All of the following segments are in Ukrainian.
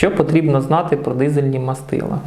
Що потрібно знати про дизельні мастила?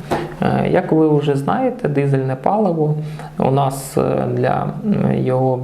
Е, Як ви вже знаєте, дизельне паливо у нас е, для його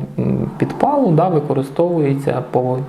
підпалу да, використовується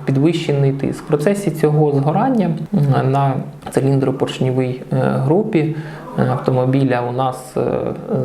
підвищений тиск. В процесі цього згорання на циліндропоршньовій е, групі автомобіля у нас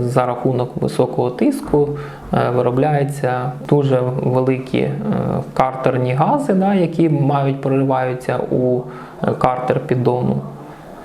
за рахунок високого тиску виробляються дуже великі картерні гази, да, які мають прориваються у картер піддону.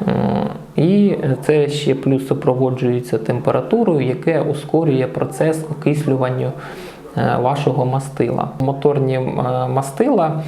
Е, І це ще плюс супроводжується температурою, яке ускорює процес окислювання е, вашого мастила. Моторні е, мастила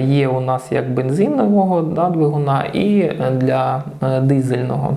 є у нас як бензинового да, двигуна і для дизельного.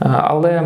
Але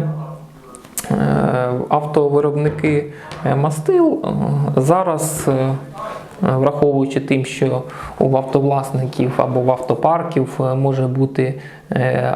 автовиробники мастил зараз, враховуючи тим, що у автовласників або в автопарків може бути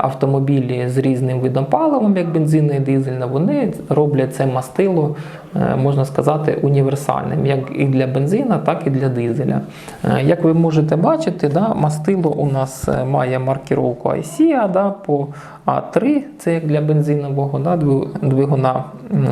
автомобілі з різним видом паливом, як бензинне і дизельне, вони роблять це мастило, е, можна сказати, універсальним, як і для бензина, так і для дизеля. Е, Як ви можете бачити, да, мастило у нас е, має маркіровку ICA да, по А3, це як для бензинового да, двигуна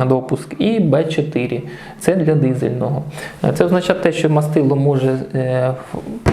допуск, і Б4, це для дизельного. Е, Це означає те, що мастило може е,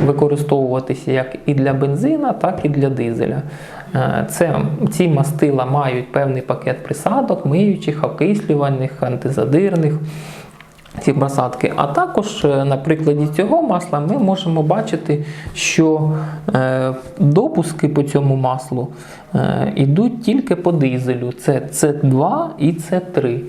використовуватися як і для бензина, так і для дизеля. Е, Це, ці мастила мають певний пакет присадок, миючих, окислювальних, антизадирних ці просадки. А також е, на прикладі цього масла ми можемо бачити, що е, допуски по цьому маслу йдуть тільки по дизелю. Це С2 і С3.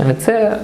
Е, Це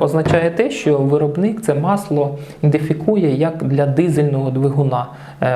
означає те, що виробник це масло ідентифікує як для дизельного двигуна.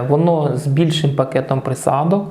Воно з більшим пакетом присадок.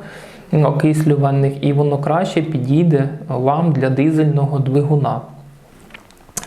Окислюваних, і воно краще підійде вам для дизельного двигуна.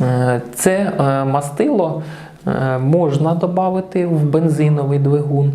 Е, Це е, мастило е, можна додати в бензиновий двигун.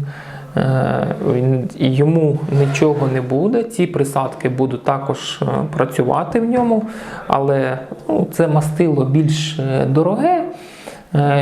Йому нічого не буде. Ці присадки будуть також працювати в ньому, але ну, це мастило більш дороге.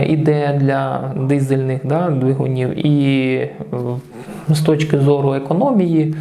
Іде для дизельних да, двигунів, і з точки зору економії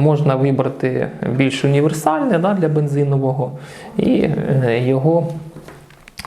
можна вибрати більш універсальне да, для бензинового і е, його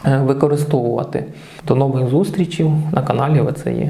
е, використовувати. До нових зустрічей на каналі ВЦЄ.